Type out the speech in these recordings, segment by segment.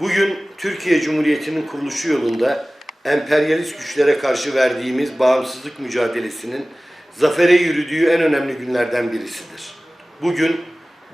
Bugün Türkiye Cumhuriyeti'nin kuruluşu yolunda emperyalist güçlere karşı verdiğimiz bağımsızlık mücadelesinin zafere yürüdüğü en önemli günlerden birisidir. Bugün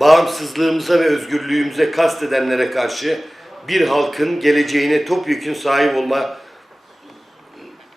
bağımsızlığımıza ve özgürlüğümüze kastedenlere karşı bir halkın geleceğine topyekun sahip olma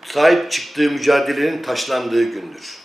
sahip çıktığı mücadelenin taşlandığı gündür.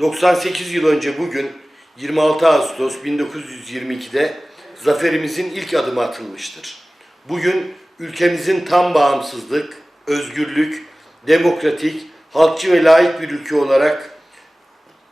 98 yıl önce bugün 26 Ağustos 1922'de zaferimizin ilk adımı atılmıştır. Bugün ülkemizin tam bağımsızlık, özgürlük, demokratik, halkçı ve layık bir ülke olarak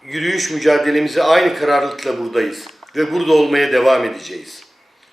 yürüyüş mücadelemize aynı kararlılıkla buradayız ve burada olmaya devam edeceğiz.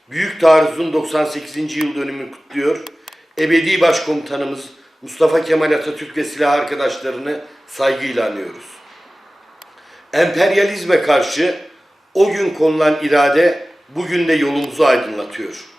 Büyük taarruzun 98. yıl dönümünü kutluyor. Ebedi Başkomutanımız Mustafa Kemal Atatürk ve silah arkadaşlarını saygıyla anıyoruz. Emperyalizme karşı o gün konulan irade bugün de yolumuzu aydınlatıyor.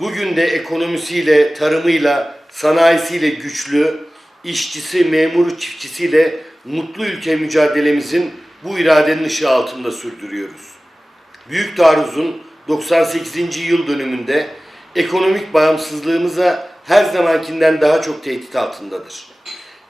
Bugün de ekonomisiyle, tarımıyla, sanayisiyle güçlü, işçisi, memuru, çiftçisiyle mutlu ülke mücadelemizin bu iradenin ışığı altında sürdürüyoruz. Büyük Taarruz'un 98. yıl dönümünde ekonomik bağımsızlığımıza her zamankinden daha çok tehdit altındadır.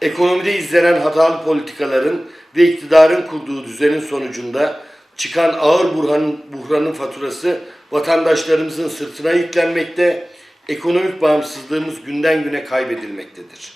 Ekonomide izlenen hatalı politikaların ve iktidarın kurduğu düzenin sonucunda çıkan ağır buhranın, buhranın faturası vatandaşlarımızın sırtına yüklenmekte, ekonomik bağımsızlığımız günden güne kaybedilmektedir.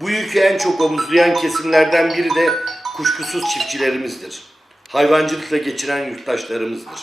Bu yükü en çok omuzlayan kesimlerden biri de kuşkusuz çiftçilerimizdir. Hayvancılıkla geçiren yurttaşlarımızdır.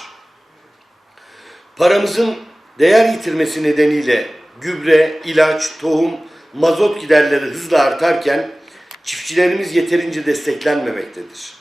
Paramızın değer yitirmesi nedeniyle gübre, ilaç, tohum, mazot giderleri hızla artarken çiftçilerimiz yeterince desteklenmemektedir.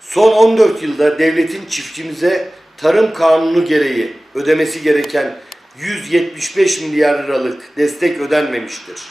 Son 14 yılda devletin çiftçimize tarım kanunu gereği ödemesi gereken 175 milyar liralık destek ödenmemiştir.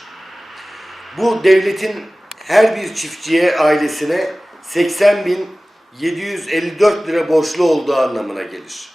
Bu devletin her bir çiftçiye ailesine 80 bin 754 lira borçlu olduğu anlamına gelir.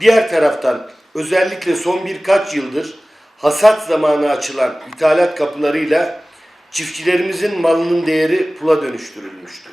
Diğer taraftan özellikle son birkaç yıldır hasat zamanı açılan ithalat kapılarıyla çiftçilerimizin malının değeri pula dönüştürülmüştür.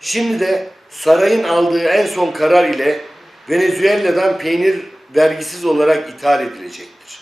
Şimdi de sarayın aldığı en son karar ile Venezuela'dan peynir vergisiz olarak ithal edilecektir.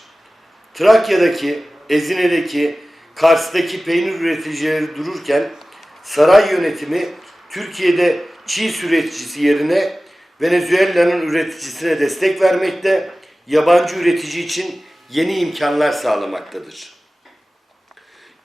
Trakya'daki, Ezine'deki, Kars'taki peynir üreticileri dururken saray yönetimi Türkiye'de çiğ üreticisi yerine Venezuela'nın üreticisine destek vermekte, yabancı üretici için yeni imkanlar sağlamaktadır.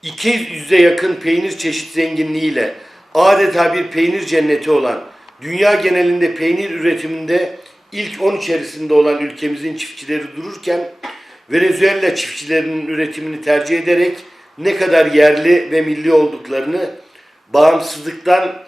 200'e yakın peynir çeşit zenginliğiyle adeta bir peynir cenneti olan, dünya genelinde peynir üretiminde ilk 10 içerisinde olan ülkemizin çiftçileri dururken, Venezuela çiftçilerinin üretimini tercih ederek ne kadar yerli ve milli olduklarını, bağımsızlıktan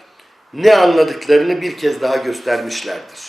ne anladıklarını bir kez daha göstermişlerdir.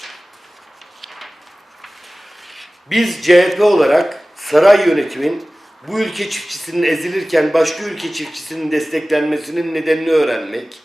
Biz CHP olarak saray yönetimin bu ülke çiftçisinin ezilirken başka ülke çiftçisinin desteklenmesinin nedenini öğrenmek,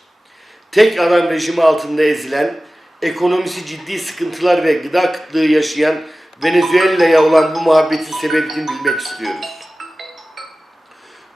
tek adam rejimi altında ezilen, ekonomisi ciddi sıkıntılar ve gıda kıtlığı yaşayan Venezuela'ya olan bu muhabbetin sebebini bilmek istiyoruz.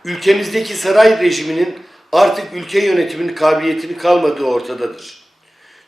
Ülkemizdeki saray rejiminin artık ülke yönetiminin kabiliyetini kalmadığı ortadadır.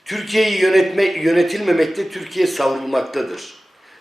Türkiye'yi yönetme, yönetilmemekte Türkiye savrulmaktadır.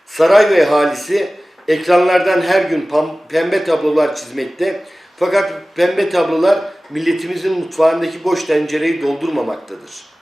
Saray ve ahalisi ekranlardan her gün pembe tablolar çizmekte fakat pembe tablolar milletimizin mutfağındaki boş tencereyi doldurmamaktadır.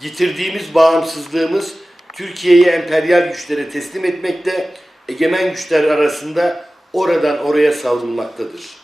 Yitirdiğimiz bağımsızlığımız Türkiye'yi emperyal güçlere teslim etmekte, egemen güçler arasında oradan oraya savrulmaktadır.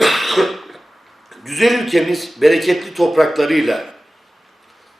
Güzel ülkemiz bereketli topraklarıyla,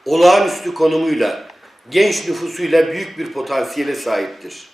olağanüstü konumuyla, genç nüfusuyla büyük bir potansiyele sahiptir.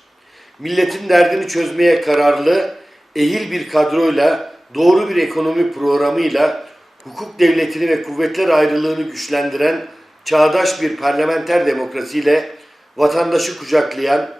Milletin derdini çözmeye kararlı, ehil bir kadroyla, doğru bir ekonomi programıyla, hukuk devletini ve kuvvetler ayrılığını güçlendiren çağdaş bir parlamenter demokrasiyle vatandaşı kucaklayan,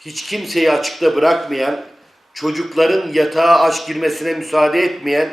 hiç kimseyi açıkta bırakmayan, çocukların yatağa aç girmesine müsaade etmeyen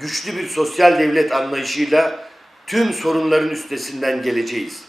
güçlü bir sosyal devlet anlayışıyla tüm sorunların üstesinden geleceğiz.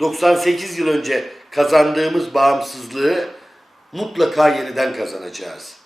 98 yıl önce kazandığımız bağımsızlığı mutlaka yeniden kazanacağız.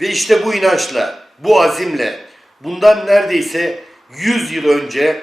Ve işte bu inançla, bu azimle bundan neredeyse 100 yıl önce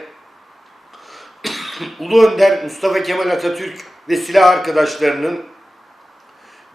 Ulu Önder Mustafa Kemal Atatürk ve silah arkadaşlarının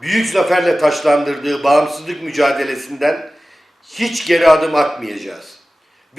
büyük zaferle taşlandırdığı bağımsızlık mücadelesinden hiç geri adım atmayacağız.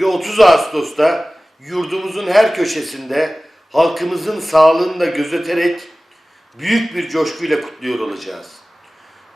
Ve 30 Ağustos'ta yurdumuzun her köşesinde halkımızın sağlığını da gözeterek büyük bir coşkuyla kutluyor olacağız.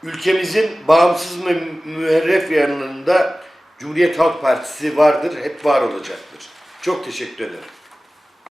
Ülkemizin bağımsız ve müerref yanlarında Cumhuriyet Halk Partisi vardır, hep var olacaktır. Çok teşekkür ederim.